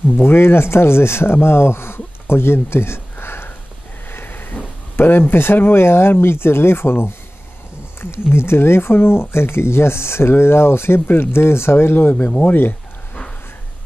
Buenas tardes, amados oyentes. Para empezar voy a dar mi teléfono. Mi teléfono, el que ya se lo he dado siempre, deben saberlo de memoria.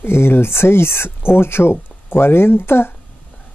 El 6840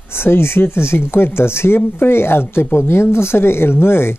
6750, siempre anteponiéndose el 9.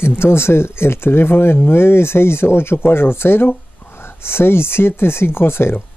Entonces el teléfono es 96840 6750.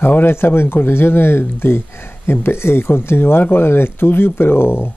Ahora estamos en condiciones de eh, continuar con el estudio, pero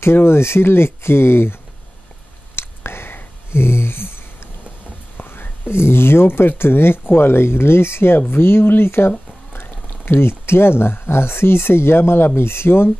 quiero decirles que eh, yo pertenezco a la iglesia bíblica cristiana, así se llama la misión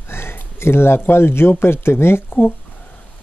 en la cual yo pertenezco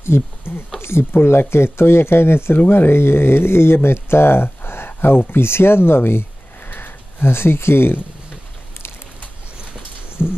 y, por la que estoy acá en este lugar. Ella, me está auspiciando a mí. Así que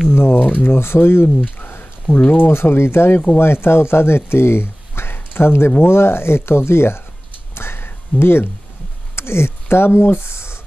no, no soy un, lobo solitario como ha estado tan, este, tan de moda estos días. Bien, estamos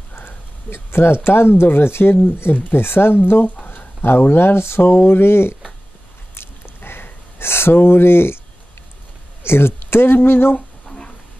tratando recién empezando a hablar sobre sobre el término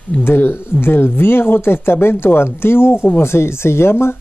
del, Viejo Testamento antiguo, como se, llama,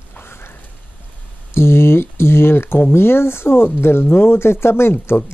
y, el comienzo del Nuevo Testamento.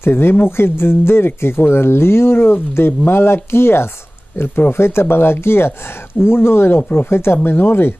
Tenemos que entender que con el libro de Malaquías, el profeta Malaquías, uno de los profetas menores,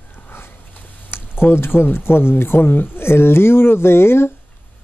con, el libro de él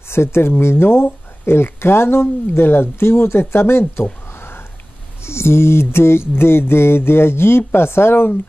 se terminó el canon del Antiguo Testamento. Y de, allí pasaron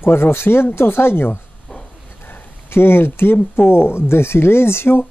400 años, que es el tiempo de silencio.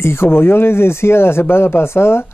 Y como yo les decía la semana pasada,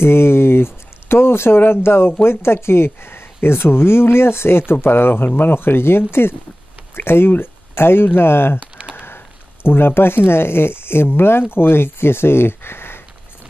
eh, todos se habrán dado cuenta que en sus Biblias, esto para los hermanos creyentes, hay, hay una, una página eh, en blanco que, se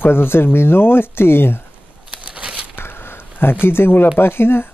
cuando terminó este aquí tengo la página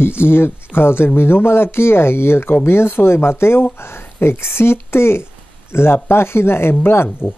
y, cuando terminó Malaquías y el comienzo de Mateo existe la página en blanco.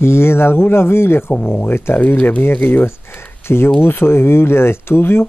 Y en algunas Biblias como esta Biblia mía que yo que yo uso es Biblia de estudio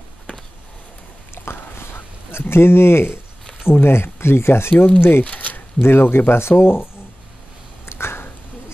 tiene una explicación de, lo que pasó,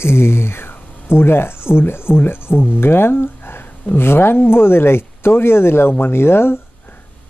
eh, un gran rango de la historia de la humanidad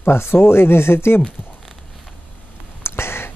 pasó en ese tiempo.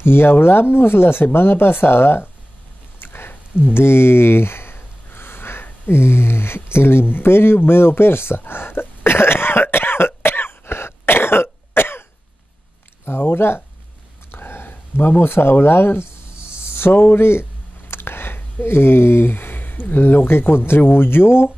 Y hablamos la semana pasada de eh, el imperio medo-persa. Ahora vamos a hablar sobre eh, lo que contribuyó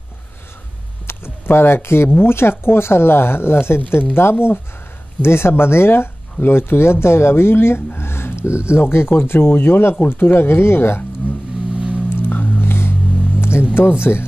para que muchas cosas las, entendamos de esa manera, los estudiantes de la Biblia, lo que contribuyó la cultura griega. Entonces,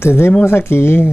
tenemos aquí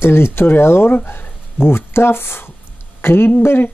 el, historiador Gustav Klimberg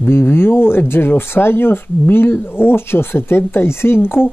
vivió entre los años 1875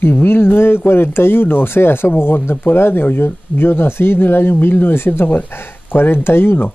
y 1941, o sea, somos contemporáneos. Yo, yo nací en el año 1941.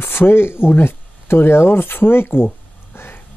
Fue un historiador sueco,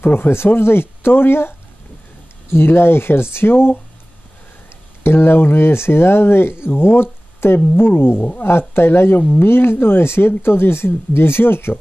profesor de historia y la ejerció en la Universidad de Göttingen hasta el año 1918.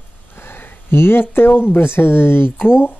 Y este hombre se dedicó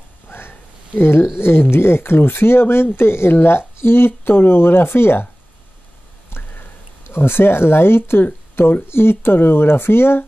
exclusivamente en la historiografía. O sea, la historiografía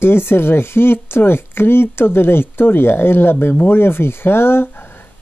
es el registro escrito de la historia, es la memoria fijada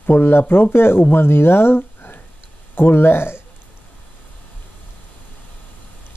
por la propia humanidad con la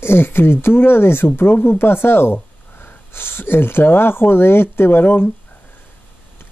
escritura de su propio pasado. El trabajo de este varón,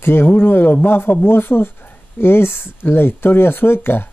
que es uno de los más famosos, es la historia sueca,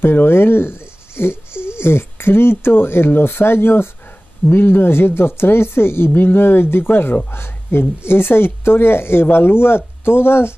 pero él eh, escrito en los años 1913 y 1924. En esa historia evalúa todos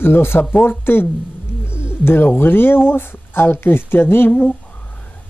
los aportes de los griegos al cristianismo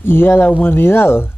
y a la humanidad.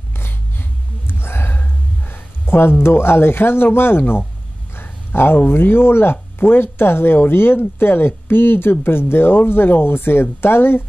Cuando Alejandro Magno abrió las puertas de Oriente al espíritu emprendedor de los occidentales,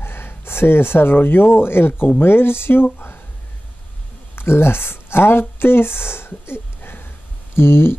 se desarrolló el comercio, las artes y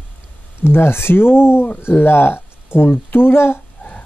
nació la cultura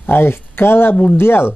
a escala mundial.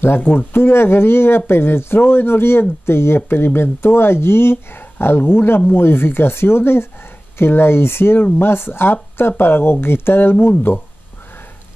La cultura griega penetró en Oriente y experimentó allí algunas modificaciones que la hicieron más apta para conquistar el mundo.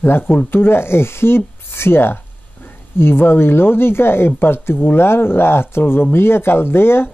La cultura egipcia y babilónica, en particular la astronomía caldea,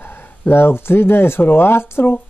la doctrina de Zoroastro,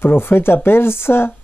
profeta persa,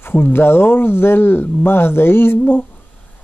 fundador del mazdeísmo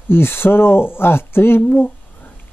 y zoroastrismo,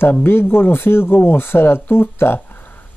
también conocido como Zaratustra,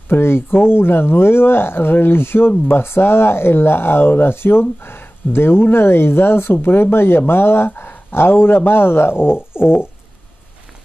predicó una nueva religión basada en la adoración de una deidad suprema llamada Aura Mazda o, o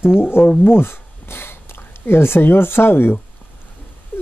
Ormuz, el Señor sabio.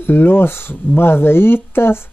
Los mazdeístas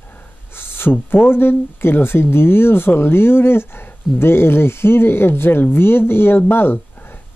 suponen que los individuos son libres de elegir entre el bien y el mal,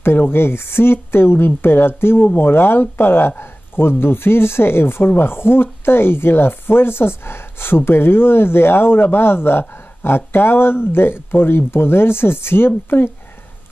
pero que existe un imperativo moral para conducirse en forma justa y que las fuerzas superiores de Aura Mazda acaban por imponerse siempre,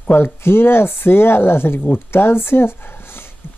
cualquiera sea las circunstancias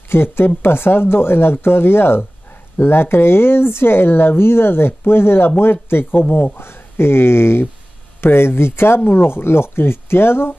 que estén pasando en la actualidad. La creencia en la vida después de la muerte, como eh, predicamos los cristianos,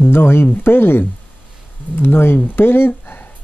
nos impelen, nos impelen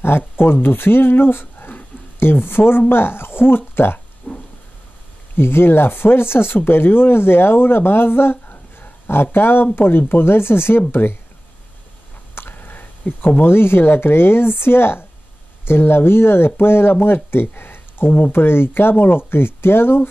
a conducirnos en forma justa y que las fuerzas superiores de Aura Mazda acaban por imponerse siempre. Como dije, la creencia en la vida después de la muerte, como predicamos los cristianos,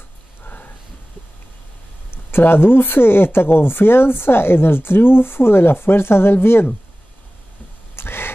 traduce esta confianza en el triunfo de las fuerzas del bien.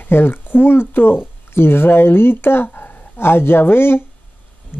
El culto israelita a Yahvé,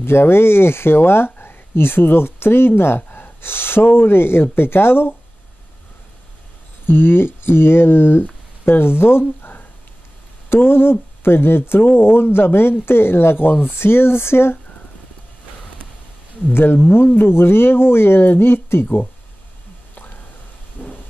Yahvé es Jehová, y su doctrina sobre el pecado y, y el perdón, todo penetró hondamente en la conciencia del mundo griego y helenístico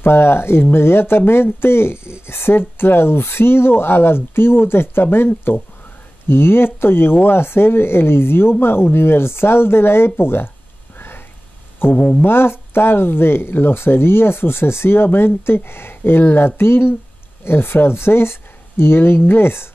para inmediatamente ser traducido al Antiguo Testamento. Y esto llegó a ser el idioma universal de la época, como más tarde lo sería sucesivamente el latín, el francés y el inglés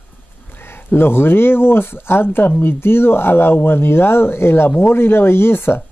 los griegos han transmitido a la humanidad el amor y la belleza.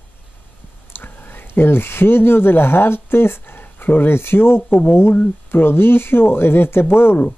El genio de las artes floreció como un prodigio en este pueblo.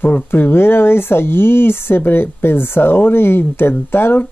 Por primera vez allí se pensadores intentaron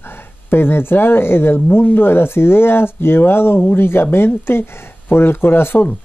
penetrar en el mundo de las ideas llevados únicamente por el corazón.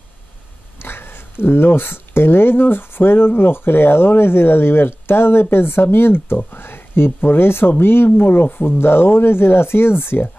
Los helenos fueron los creadores de la libertad de pensamiento y por eso mismo los fundadores de la ciencia.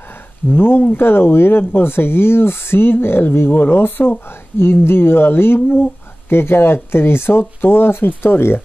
Nunca lo hubieran conseguido sin el vigoroso individualismo que caracterizó toda su historia.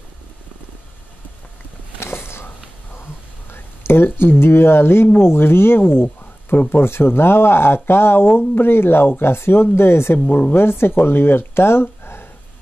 El individualismo griego proporcionaba a cada hombre la ocasión de desenvolverse con libertad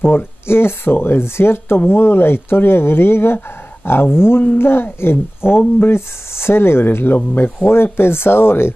por eso, en cierto modo, la historia griega abunda en hombres célebres, los mejores pensadores,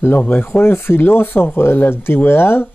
los mejores filósofos de la antigüedad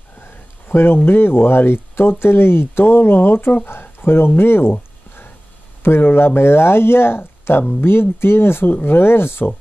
fueron griegos, Aristóteles y todos los otros fueron griegos. pero la medalla también tiene su reverso.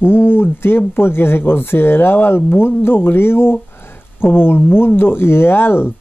Hubo un tiempo en que se consideraba al mundo griego como un mundo ideal,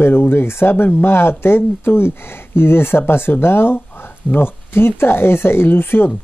pero un examen más atento y, desapasionado nos quita esa ilusión.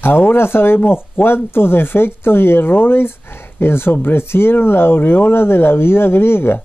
Ahora sabemos cuántos defectos y errores ensombrecieron la aureola de la vida griega.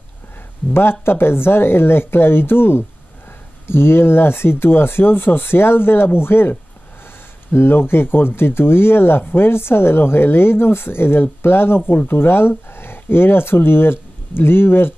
Basta pensar en la esclavitud y en la situación social de la mujer, lo que constituía la fuerza de los helenos en el plano cultural era su libertad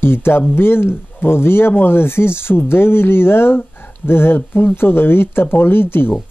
y también podíamos decir su debilidad desde el punto de vista político.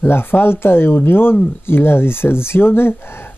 La falta de unión y las disensiones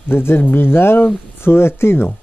determinaron su destino.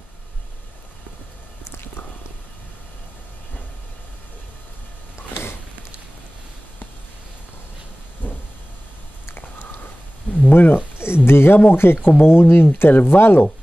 Bueno, digamos que como un intervalo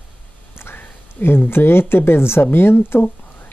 entre este pensamiento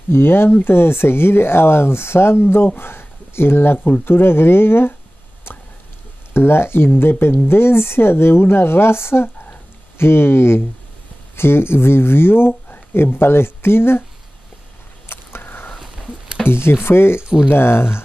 y antes de seguir avanzando en la cultura griega, la independencia de una raza que, que vivió en Palestina y que fue una,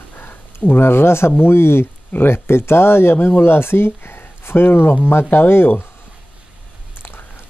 una raza muy respetada, llamémosla así, fueron los macabeos.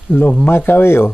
Los macabeos.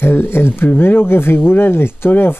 El, primero que figura en la historia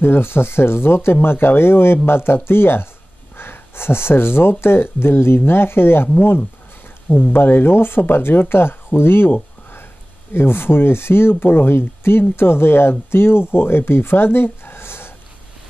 de los sacerdotes macabeos es Matatías, sacerdote del linaje de Asmón, un valeroso patriota judío, enfurecido por los instintos de Antíoco Epifanes,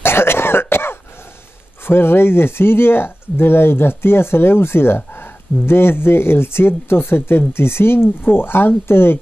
fue rey de Siria de la dinastía Seleucida desde el 175 a.C.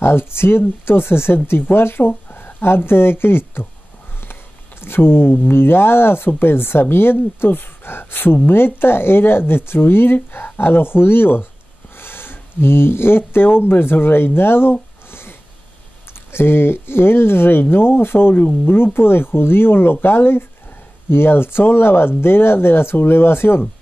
al 164 a.C. Su mirada, su pensamiento, su meta era destruir a los judíos. Y este hombre en su reinado, eh, él reinó sobre un grupo de judíos locales y alzó la bandera de la sublevación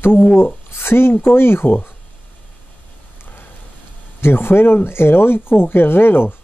tuvo cinco hijos que fueron heroicos guerreros.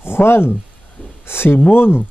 Juan, Simón,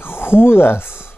Judas,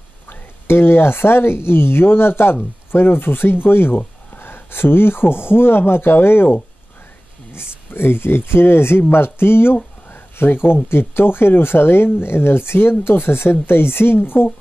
Eleazar y Jonatán fueron sus cinco hijos. Su hijo Judas Macabeo, eh, quiere decir martillo, reconquistó Jerusalén en el 165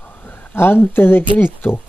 antes de Cristo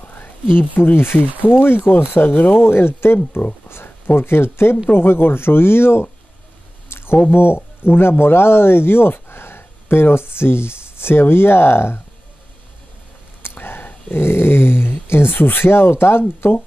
y purificó y consagró el templo, porque el templo fue construido como una morada de Dios, pero si se había eh, ensuciado tanto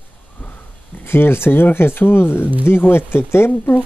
que el Señor Jesús dijo este templo,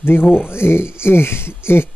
dijo, eh, es,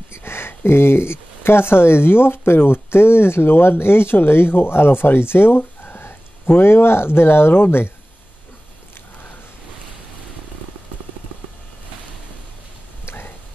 eh, casa de Dios, pero ustedes lo han hecho, le dijo a los fariseos, cueva de ladrones.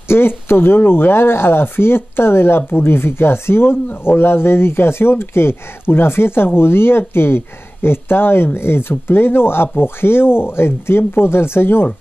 Esto dio lugar a la fiesta de la purificación o la dedicación, que una fiesta judía que estaba en, en su pleno apogeo en tiempos del Señor,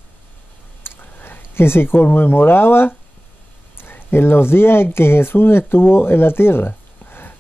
que se conmemoraba en los días en que Jesús estuvo en la tierra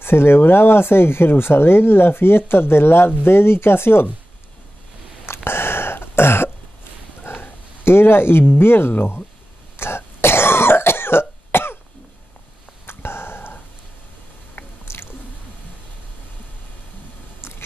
celebrábase en Jerusalén la fiesta de la dedicación. Era invierno.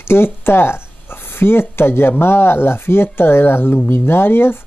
Esta fiesta llamada la fiesta de las luminarias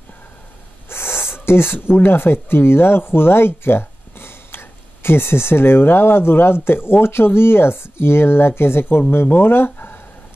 es una festividad judaica que se celebraba durante ocho días y en la que se conmemora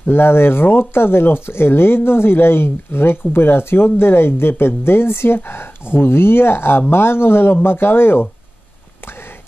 la derrota de los helenos y la recuperación de la independencia judía a manos de los macabeos.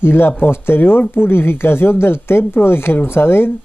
Y la posterior purificación del templo de Jerusalén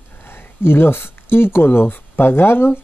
y los íconos paganos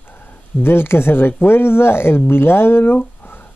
del que se recuerda el milagro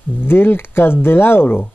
del candelabro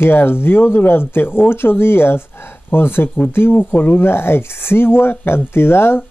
que ardió durante ocho días consecutivos con una exigua cantidad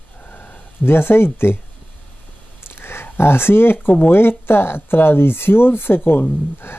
de aceite. Así es como esta tradición se,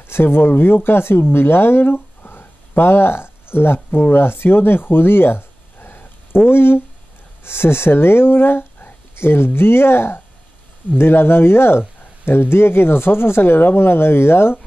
se volvió casi un milagro para las poblaciones judías. Hoy se celebra el día de la Navidad, el día que nosotros celebramos la Navidad,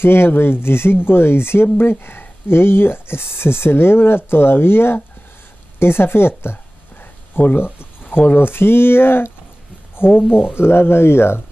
que es el 25 de diciembre, se celebra todavía esa fiesta, conocida como la Navidad.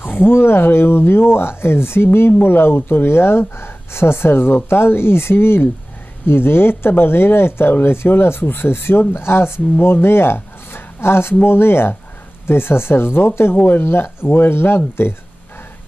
Judas reunió en sí mismo la autoridad sacerdotal y civil y de esta manera estableció la sucesión asmonea, asmonea de sacerdotes gobernantes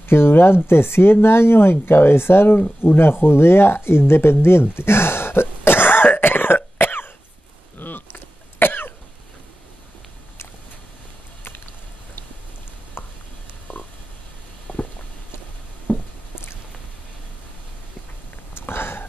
que durante 100 años encabezaron una Judea independiente.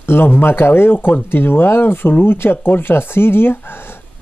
Los macabeos continuaron su lucha contra Siria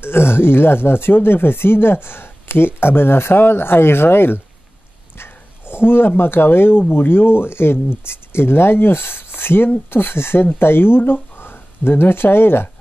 eh, y las naciones vecinas que amenazaban a Israel. Judas Macabeo murió en, el año 161 de nuestra era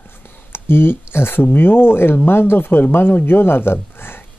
y asumió el mando su hermano Jonathan,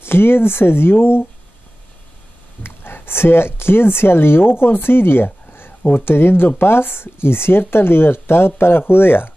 quien se dio, quien se alió con Siria, obteniendo paz y cierta libertad para Judea.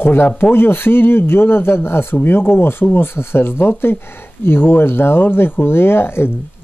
Con apoyo sirio, Jonathan asumió como sumo sacerdote y gobernador de Judea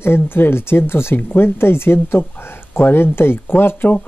entre el 150 y 144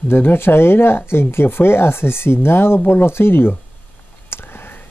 de nuestra era, en que fue asesinado por los sirios.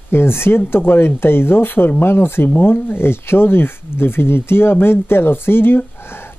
En 142 su hermano Simón echó definitivamente a los sirios,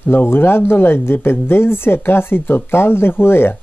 logrando la independencia casi total de Judea.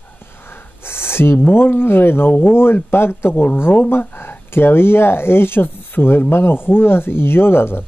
Simón renovó el pacto con Roma que había hecho sus hermanos Judas y Jonathan.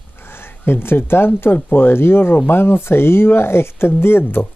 Entre tanto, el poderío romano se iba extendiendo.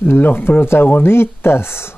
Los protagonistas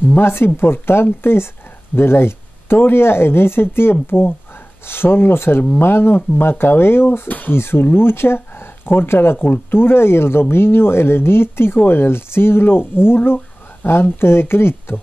más importantes de la historia en ese tiempo son los hermanos macabeos y su lucha contra la cultura y el dominio helenístico en el siglo I Cristo.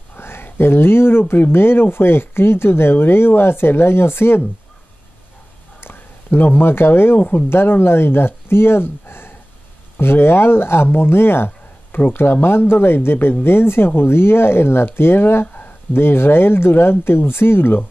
El libro primero fue escrito en hebreo hacia el año 100. Los macabeos fundaron la dinastía real Amonea, proclamando la independencia judía en la tierra de Israel durante un siglo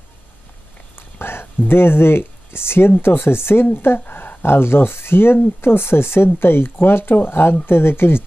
desde 160 al 264 a.C.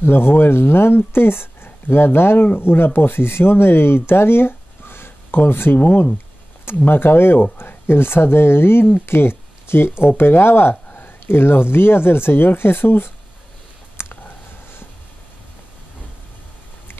Los gobernantes ganaron una posición hereditaria con Simón Macabeo, el Sanedrín que, que operaba en los días del Señor Jesús,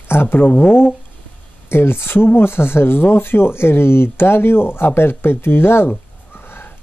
aprobó el sumo sacerdocio hereditario a perpetuidad.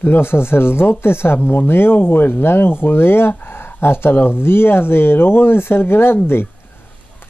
Los sacerdotes asmoneos gobernaron Judea hasta los días de Herodes el Grande.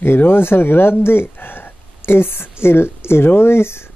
Herodes el Grande es el Herodes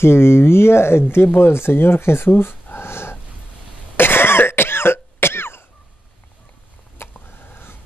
que vivía en tiempo del Señor Jesús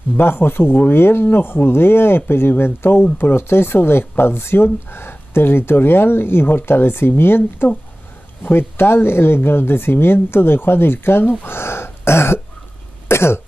Bajo su gobierno, Judea experimentó un proceso de expansión territorial y fortalecimiento. Fue tal el engrandecimiento de Juan Hircano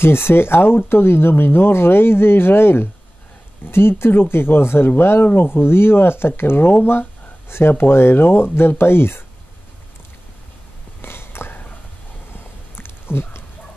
que se autodenominó rey de Israel, título que conservaron los judíos hasta que Roma se apoderó del país.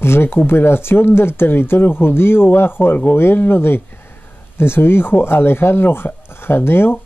Recuperación del territorio judío bajo el gobierno de, su hijo Alejandro Janeo,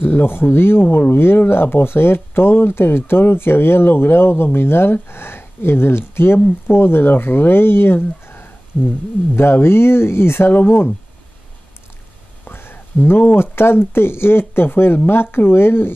los judíos volvieron a poseer todo el territorio que habían logrado dominar en el tiempo de los reyes David y Salomón. No obstante, este fue el más cruel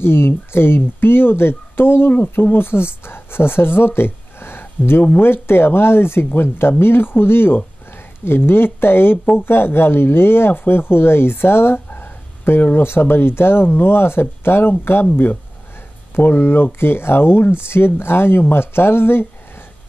e impío de todos los sumos sacerdotes. Dio muerte a más de 50.000 judíos. En esta época Galilea fue judaizada, pero los samaritanos no aceptaron cambio, por lo que aún 100 años más tarde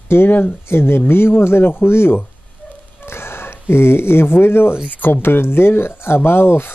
eran enemigos de los judíos. Eh, es bueno comprender, amados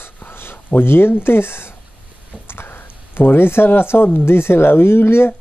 oyentes, por esa razón dice la Biblia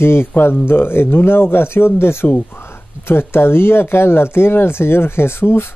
que cuando en una ocasión de su, su estadía acá en la tierra el Señor Jesús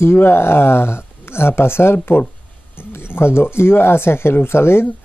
iba a, pasar por, cuando iba hacia Jerusalén,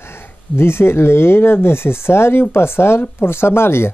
dice, le era necesario pasar por Samaria.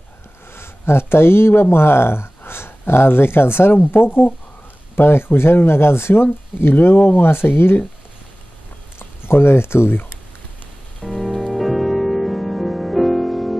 Hasta ahí vamos a descansar un poco para escuchar una canción y luego vamos a seguir con el estudio.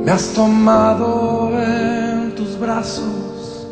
Me has tomado en tus brazos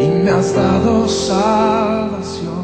y me has dado salvación.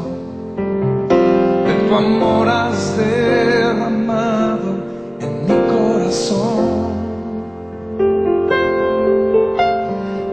De tu amor has derramado en mi corazón.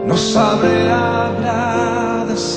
No sabré agradecerte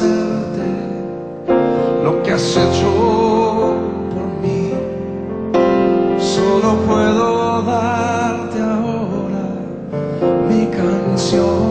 lo que has hecho puedo darte ahora mi canción.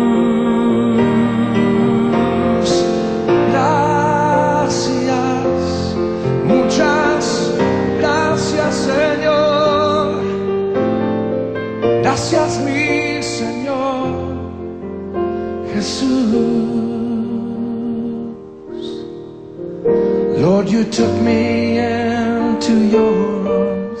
You took me into your arms.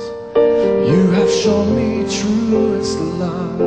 You have shown me truest love.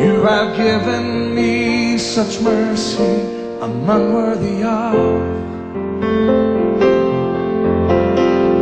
You have given me such mercy I'm unworthy of.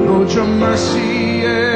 Lord, your mercy everlasting.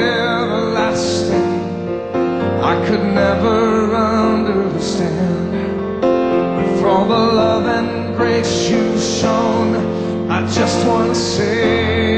I could never understand. But for all the love and grace you've shown. I just want to say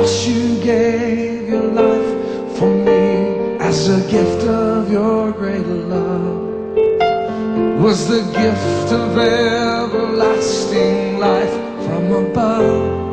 cross you gave your life for me as a gift of your great love. It was the gift of everlasting life from above.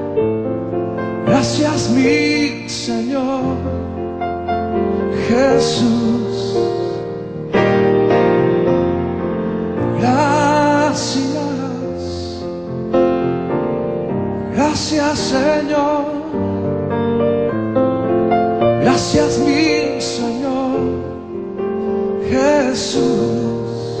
Jesús.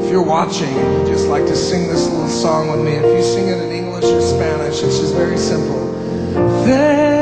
If you're watching and you just like to sing this little song with me, if you sing it in English or Spanish, it's just very simple. There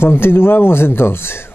continuamos entonces.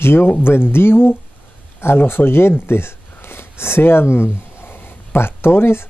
Yo bendigo a los oyentes, sean pastores,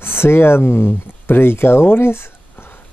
sean predicadores,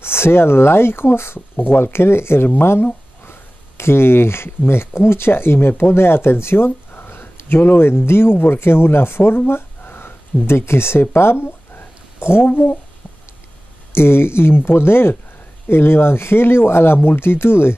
sean laicos o cualquier hermano que me escucha y me pone atención. Yo lo bendigo porque es una forma de que sepamos cómo eh, imponer el Evangelio a las multitudes.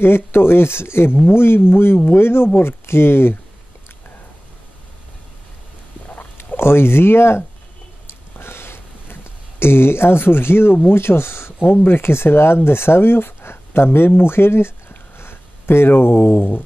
Esto es, es muy, muy bueno porque hoy día eh, han surgido muchos hombres que se la dan de sabios, también mujeres, pero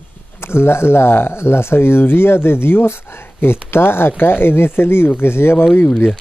la, la, la sabiduría de Dios está acá en este libro que se llama Biblia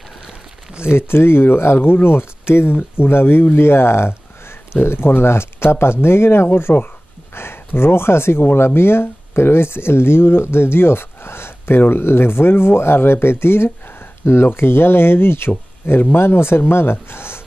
este libro. Algunos tienen una Biblia eh, con las tapas negras, otros rojas, así como la mía, pero es el libro de Dios. Pero les vuelvo a repetir lo que ya les he dicho, hermanos, hermanas.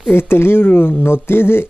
Este libro no tiene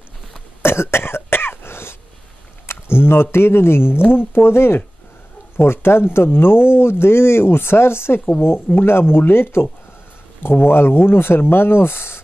no tiene ningún poder. Por tanto, no debe usarse como un amuleto como algunos hermanos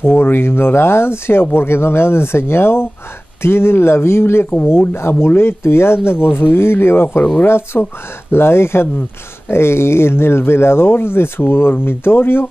por ignorancia o porque no le han enseñado, tienen la Biblia como un amuleto y andan con su Biblia bajo el brazo, la dejan eh, en el velador de su dormitorio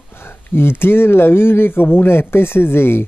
y tienen la Biblia como una especie de,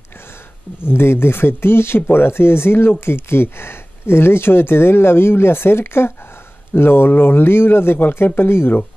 de, fetiche, por así decirlo, que, que, el hecho de tener la Biblia cerca lo, los libra de cualquier peligro.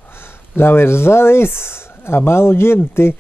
La verdad es amado oyente,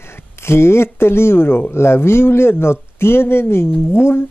que este libro, la Biblia, no tiene ningún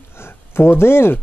poder.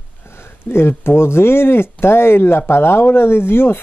El poder está en la palabra de Dios.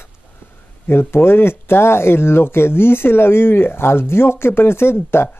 El poder está en lo que dice la Biblia, al Dios que presenta.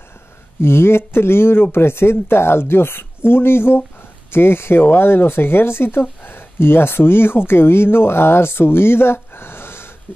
Y este libro presenta al Dios único, que es Jehová de los ejércitos, y a su Hijo que vino a dar su vida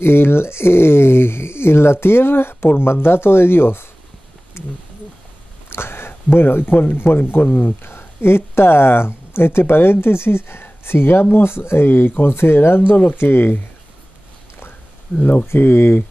en, eh, en la tierra por mandato de Dios. Bueno, con, esta, este paréntesis sigamos eh, considerando lo que lo que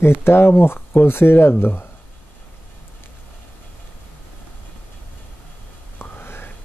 estábamos considerando.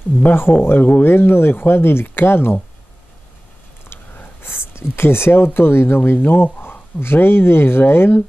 Bajo el gobierno de Juan Ilcano, que se autodenominó rey de Israel,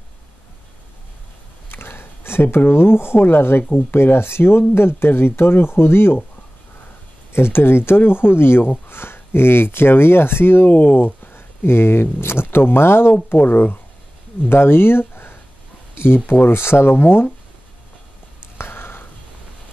se produjo la recuperación del territorio judío. El territorio judío eh, que había sido eh, tomado por David y por Salomón,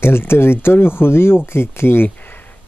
el territorio judío que, que,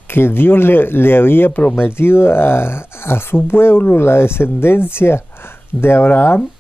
que Dios le, le, había prometido a, a su pueblo, la descendencia de Abraham,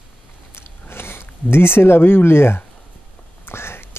dice la Biblia,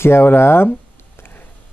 que Abraham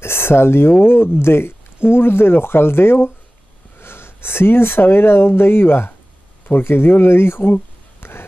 salió de Ur de los Caldeos sin saber a dónde iba, porque Dios le dijo,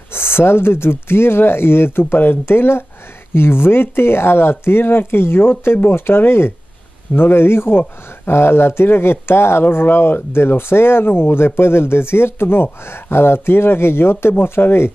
sal de tu tierra y de tu parentela y vete a la tierra que yo te mostraré. No le dijo a la tierra que está al otro lado del océano o después del desierto, no, a la tierra que yo te mostraré.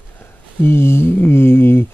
Y,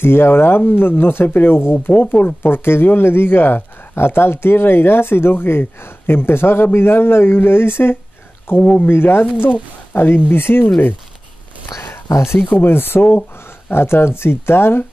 y Abraham no, se preocupó por porque Dios le diga a tal tierra irá, sino que empezó a caminar, la Biblia dice, como mirando al invisible. Así comenzó a transitar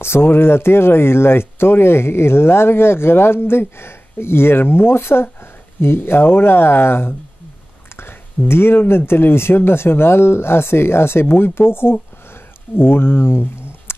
sobre la tierra y la historia es, larga, grande y hermosa y ahora dieron en televisión nacional hace, hace muy poco un,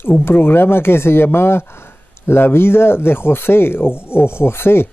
un programa que se llamaba La vida de José o, José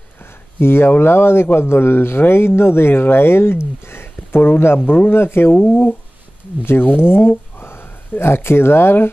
y hablaba de cuando el reino de Israel por una hambruna que hubo llegó a quedar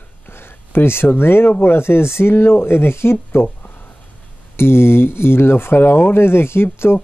prisionero, por así decirlo, en Egipto. Y, los faraones de Egipto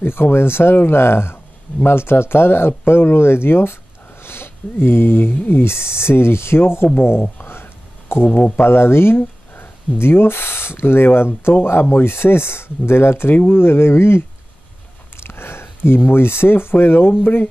eh, comenzaron a maltratar al pueblo de Dios y, se erigió como, como paladín. Dios levantó a Moisés de la tribu de Leví. Y Moisés fue el hombre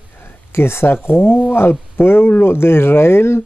que sacó al pueblo de Israel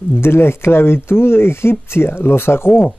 de la esclavitud egipcia, lo sacó.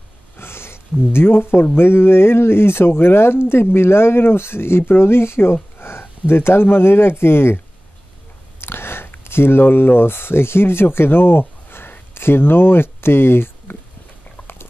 Dios por medio de él hizo grandes milagros y prodigios, de tal manera que, que los, egipcios que no, que no este,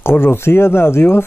conocían a Dios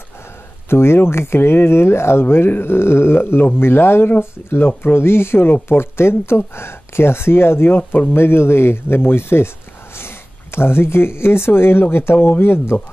tuvieron que creer en él al ver los milagros, los prodigios, los portentos que hacía Dios por medio de Moisés. Así que eso es lo que estamos viendo.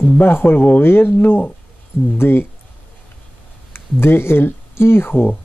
Bajo el gobierno de, de el hijo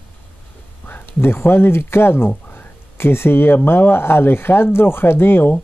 de Juan Hircano, que se llamaba Alejandro Janeo,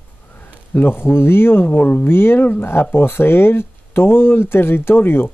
los judíos volvieron a poseer todo el territorio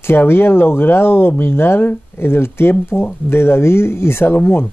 que habían logrado dominar en el tiempo de David y Salomón.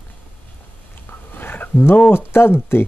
No obstante,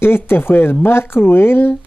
este fue el más cruel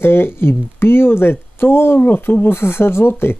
e impío de todos los sumos sacerdotes.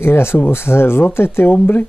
Era sumo sacerdote este hombre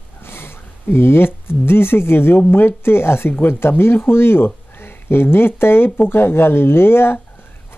y dice que dio muerte a 50.000 judíos. En esta época Galilea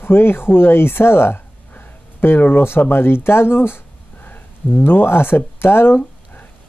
fue judaizada, pero los samaritanos no aceptaron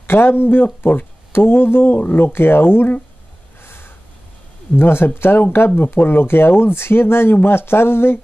cambios por todo lo que aún no aceptaron cambios, por lo que aún 100 años más tarde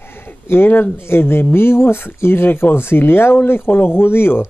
eran enemigos irreconciliables con los judíos.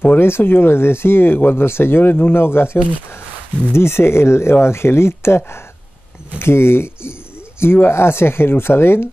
Por eso yo les decía, cuando el Señor en una ocasión dice el evangelista que iba hacia Jerusalén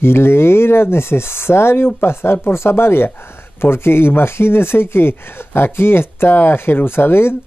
y le era necesario pasar por Samaria, porque imagínense que aquí está Jerusalén,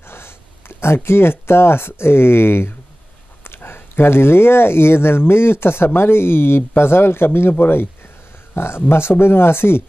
aquí está eh, Galilea y en el medio está Samaria y pasaba el camino por ahí. Ah, más o menos así.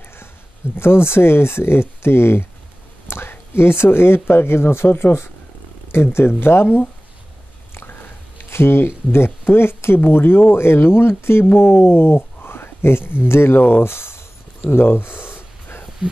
Entonces, este, eso es para que nosotros entendamos que después que murió el último de los, los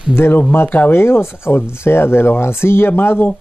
de los macabeos, o sea, de los así llamados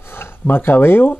macabeos,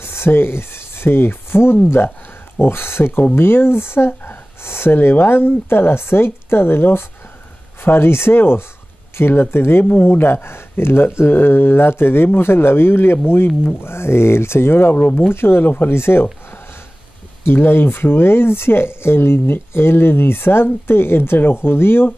se, se funda o se comienza, se levanta la secta de los fariseos, que la tenemos una la, tenemos en la Biblia muy el Señor habló mucho de los fariseos. Y la influencia helenizante entre los judíos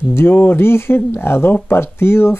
dio origen a dos partidos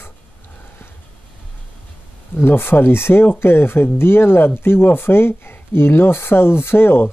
los fariseos que defendían la antigua fe y los saduceos,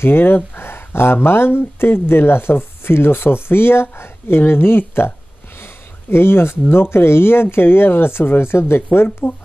que eran amantes de la filosofía helenista. Ellos no creían que había resurrección de cuerpo,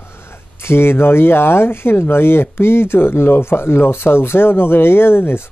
que no había ángel, no había espíritu. Los, los saduceos no creían en eso.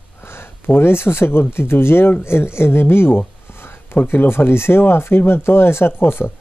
Por eso se constituyeron en enemigos, porque los fariseos afirman todas esas cosas.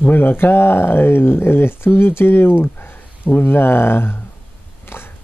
Bueno, acá el, el estudio tiene un, una,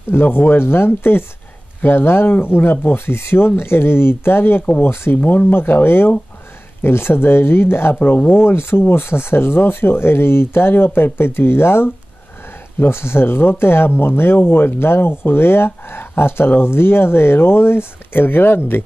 los gobernantes ganaron una posición hereditaria como Simón Macabeo, el Sanedrín aprobó el sumo sacerdocio hereditario a perpetuidad, los sacerdotes amoneos gobernaron Judea hasta los días de Herodes el Grande.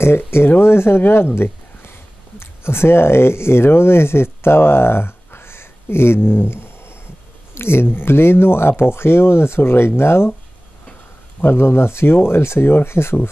Eh, Herodes el Grande. O sea, eh, Herodes estaba en en pleno apogeo de su reinado, cuando nació el Señor Jesús.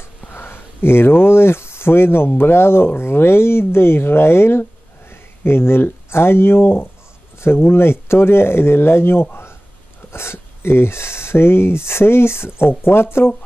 Herodes fue nombrado rey de Israel en el año, según la historia, en el año 6, eh, o 4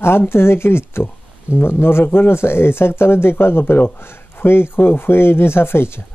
antes de Cristo. No, recuerdo exactamente cuándo, pero fue, fue en esa fecha.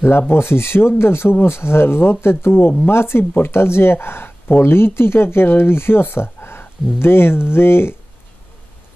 La posición del sumo sacerdote tuvo más importancia política que religiosa desde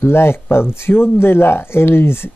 la expansión de la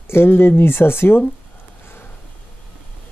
helenización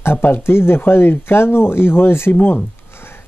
a partir de Juan Hircano, hijo de Simón.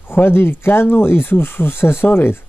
Juan Hircano y sus sucesores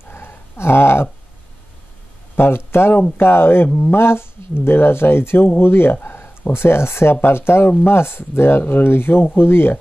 apartaron cada vez más de la tradición judía, o sea, se apartaron más de la religión judía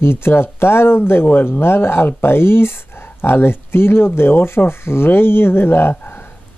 y trataron de gobernar al país al estilo de otros reyes de la,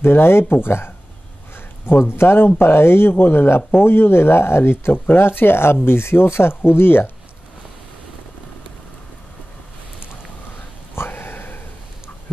de la época. Contaron para ello con el apoyo de la aristocracia ambiciosa judía.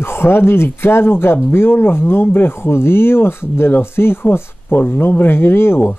Juan Hircano cambió los nombres judíos de los hijos por nombres griegos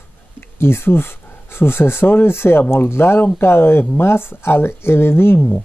y sus sucesores se amoldaron cada vez más al helenismo.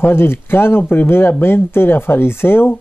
Juan Hircano primeramente era fariseo,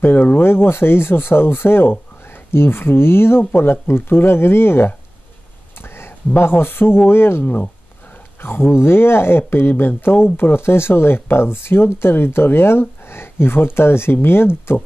pero luego se hizo saduceo, influido por la cultura griega. Bajo su gobierno, Judea experimentó un proceso de expansión territorial y fortalecimiento.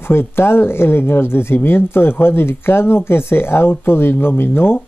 Fue tal el engrandecimiento de Juan Hircano que se autodenominó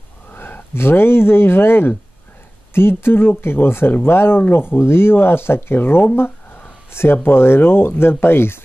Rey de Israel, título que conservaron los judíos hasta que Roma se apoderó del país.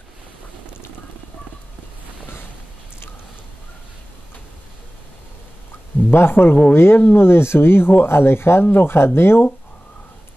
Bajo el gobierno de su hijo Alejandro Janeo,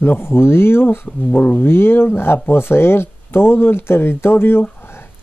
los judíos volvieron a poseer todo el territorio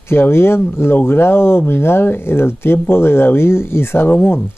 que habían logrado dominar en el tiempo de David y Salomón.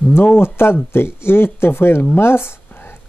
No obstante, este fue el más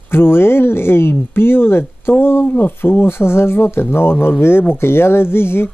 cruel e impío de todos los sumos sacerdotes. No, no olvidemos que ya les dije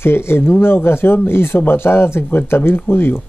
que en una ocasión hizo matar a 50.000 judíos.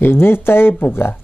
En esta época,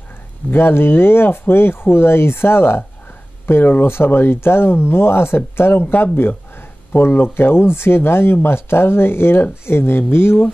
Galilea fue judaizada, pero los samaritanos no aceptaron cambios por lo que aún 100 años más tarde eran enemigos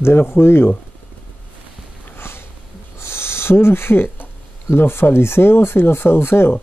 de los judíos. Surge los fariseos y los saduceos.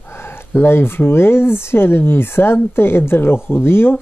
La influencia helenizante entre los judíos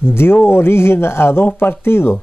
dio origen a dos partidos,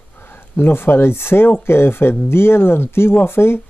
los fariseos que defendían la antigua fe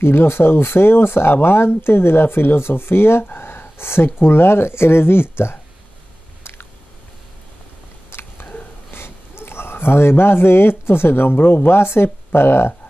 y los saduceos amantes de la filosofía secular helenista. Además de esto, se nombró base para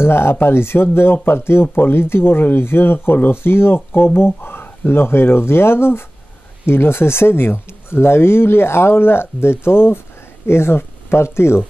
la aparición de dos partidos políticos religiosos conocidos como los herodianos y los esenios. La Biblia habla de todos esos partidos.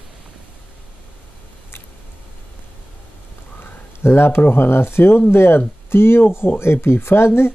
La profanación de Antíoco Epifanes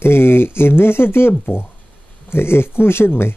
eh, en ese tiempo, eh, escúchenme,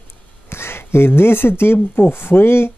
en ese tiempo fue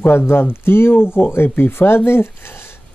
cuando Antíoco Epifanes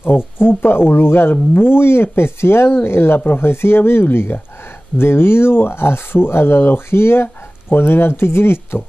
ocupa un lugar muy especial en la profecía bíblica debido a su analogía con el anticristo.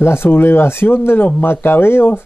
La sublevación de los macabeos,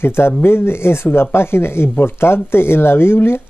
que también es una página importante en la Biblia,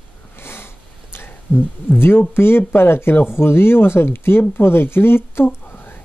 dio pie para que los judíos en tiempos de Cristo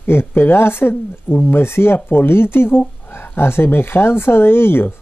esperasen un Mesías político a semejanza de ellos.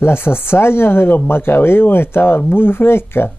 Las hazañas de los macabeos estaban muy frescas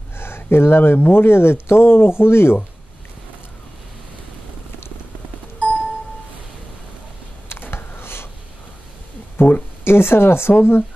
en la memoria de todos los judíos. Por esa razón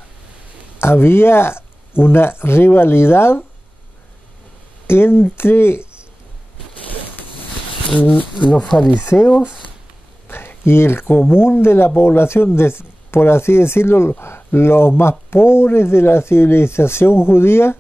había una rivalidad entre los fariseos y el común de la población, por así decirlo, los más pobres de la civilización judía,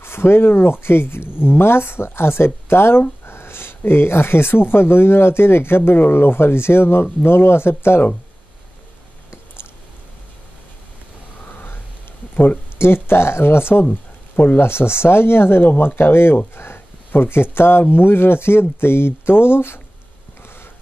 fueron los que más aceptaron eh, a Jesús cuando vino a la tierra, en cambio los, fariseos no, no lo aceptaron. Por esta razón, por las hazañas de los macabeos, porque estaban muy recientes y todos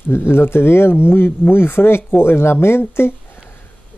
lo tenían muy, muy fresco en la mente,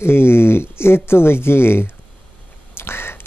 eh, esto de que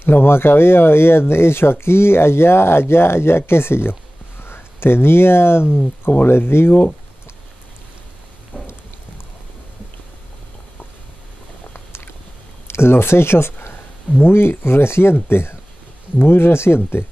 los macabeos habían hecho aquí, allá, allá, allá, qué sé yo. Tenían, como les digo, los hechos muy recientes, muy recientes.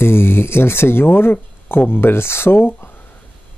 Eh, el Señor conversó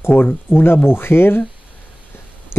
con una mujer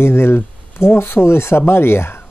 en el pozo de Samaria.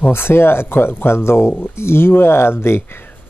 O sea, cu cuando iba de,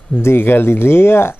de, Galilea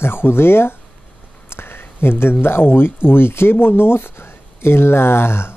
a Judea, ubiquémonos en la,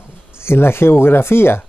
en la geografía.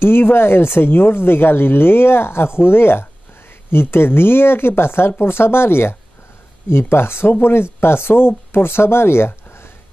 Iba el Señor de Galilea a Judea y tenía que pasar por Samaria y pasó por, pasó por Samaria.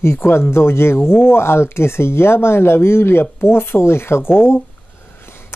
Y cuando llegó al que se llama en la Biblia Pozo de Jacob,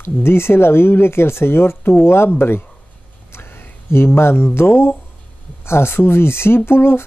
dice la Biblia que el Señor tuvo hambre y mandó a sus discípulos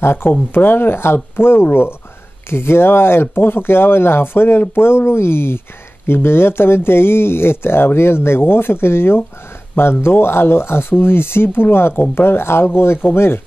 a comprar al pueblo, que quedaba, el pozo quedaba en las afueras del pueblo y inmediatamente ahí este, abría el negocio, qué sé yo, mandó a, sus discípulos a comprar algo de comer.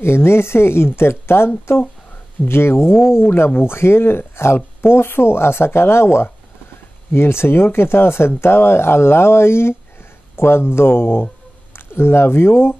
En ese intertanto llegó una mujer al pozo a sacar agua y el señor que estaba sentado al lado ahí, cuando la vio,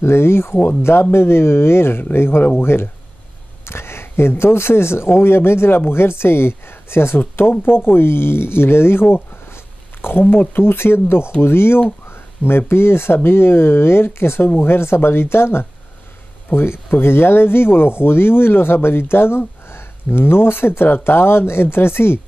le dijo, dame de beber, le dijo la mujer. Entonces, obviamente la mujer se, se asustó un poco y, y le dijo, ¿cómo tú siendo judío me pides a mí de beber que soy mujer samaritana? Porque, ya les digo, los judíos y los samaritanos no se trataban entre sí.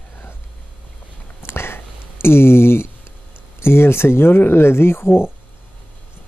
Y, el Señor le dijo,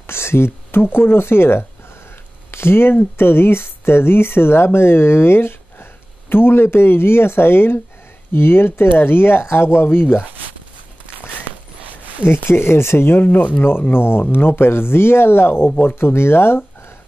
si tú conocieras quién te dice, te dice dame de beber, tú le pedirías a él y él te daría agua viva. Es que el Señor no, no, no, no perdía la oportunidad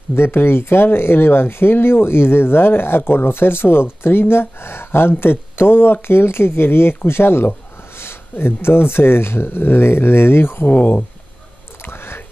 de predicar el Evangelio y de dar a conocer su doctrina ante todo aquel que quería escucharlo. Entonces le, dijo,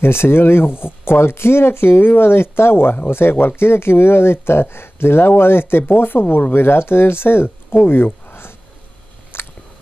el Señor le dijo, cualquiera que beba de esta agua, o sea, cualquiera que beba de esta, del agua de este pozo volverá a tener sed, obvio.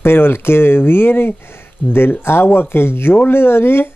Pero el que bebiere del agua que yo le daré,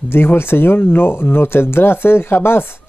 dijo el Señor, no, no tendrá sed jamás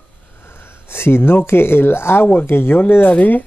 sino que el agua que yo le daré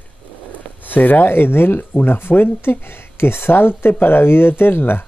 será en él una fuente que salte para vida eterna.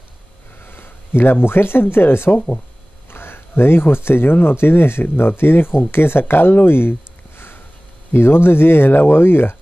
Y la mujer se interesó. Le dijo, Señor, no tienes, no tienes con qué sacarlo y, y dónde tienes el agua viva.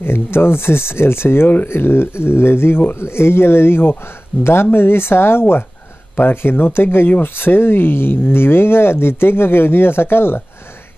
Entonces el Señor le dijo, ella le dijo, dame de esa agua para que no tenga yo sed y ni venga ni tenga que venir a sacarla.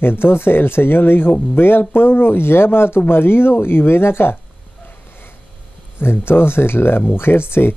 Entonces el Señor le dijo, ve al pueblo, llama a tu marido y ven acá. Entonces la mujer se,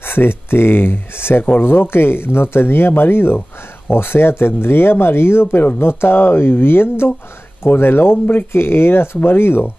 se, este, se acordó que no tenía marido. O sea, tendría marido, pero no estaba viviendo con el hombre que era su marido.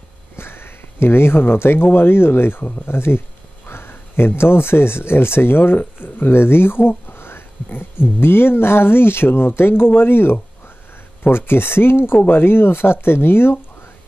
Y le dijo, no tengo marido, le dijo, así. Entonces el Señor le dijo, bien has dicho, no tengo marido porque cinco maridos has tenido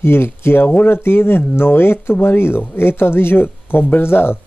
y el que ahora tienes no es tu marido. Esto has dicho con verdad.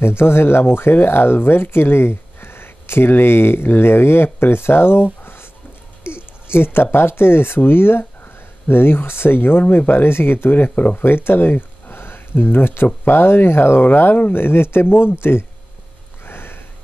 Entonces la mujer al ver que le, que le, le había expresado esta parte de su vida, le dijo, Señor, me parece que tú eres profeta. Le dijo, nuestros padres adoraron en este monte.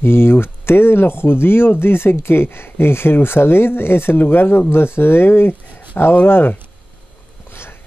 Y ustedes los judíos dicen que en Jerusalén es el lugar donde se debe adorar.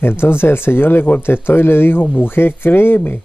Entonces el Señor le contestó y le dijo, mujer, créeme,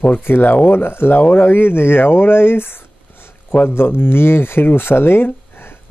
porque la hora, la hora viene y ahora es cuando ni en Jerusalén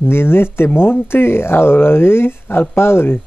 ni en este monte adoraréis al Padre.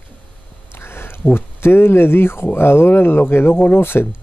Ustedes le dijo, adoran lo que no conocen.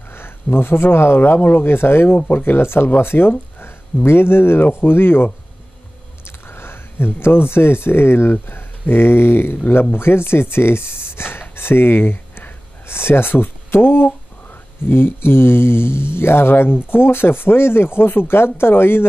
Nosotros adoramos lo que sabemos porque la salvación viene de los judíos. Entonces eh, la mujer se, se, asustó y, arrancó, se fue, dejó su cántaro ahí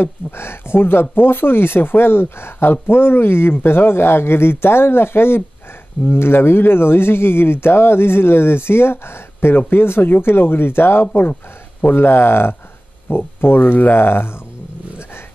junto al pozo y se fue al, al pueblo y empezó a, gritar en la calle. La Biblia no dice que gritaba, dice, le decía, pero pienso yo que lo gritaba por, por la por, la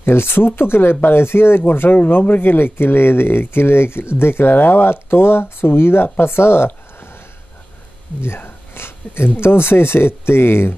el susto que le parecía de encontrar un hombre que le, que le, que le declaraba toda su vida pasada. Entonces, este,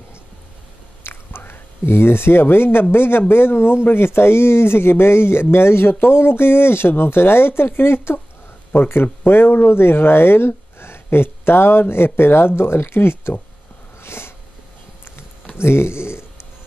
y decía, vengan, vengan, vean un hombre que está ahí, dice que me, ha dicho todo lo que yo he hecho, ¿no será este el Cristo? Porque el pueblo de Israel estaban esperando el Cristo. Eh,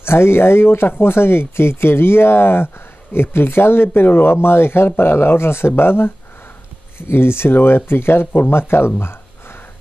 hay, hay otras cosas que, que, quería explicarle, pero lo vamos a dejar para la otra semana y se lo voy a explicar con más calma.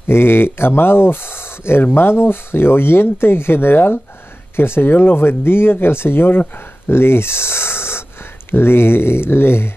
Eh, amados hermanos y oyentes en general, que el Señor los bendiga, que el Señor les, les,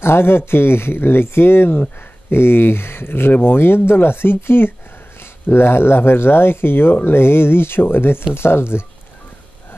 haga que le queden eh, removiendo la psiquis las verdades que yo les he dicho en esta tarde.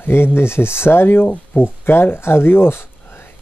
Es necesario buscar a Dios,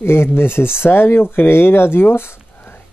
es necesario creer a Dios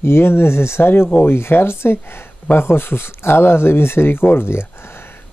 y es necesario cobijarse bajo sus alas de misericordia.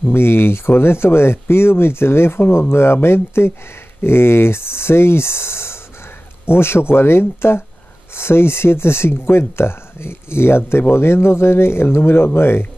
Mi, con esto me despido, mi teléfono nuevamente eh, 6840 6750 y anteponiéndote el número 9.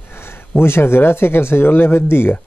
Muchas gracias, que el Señor les bendiga.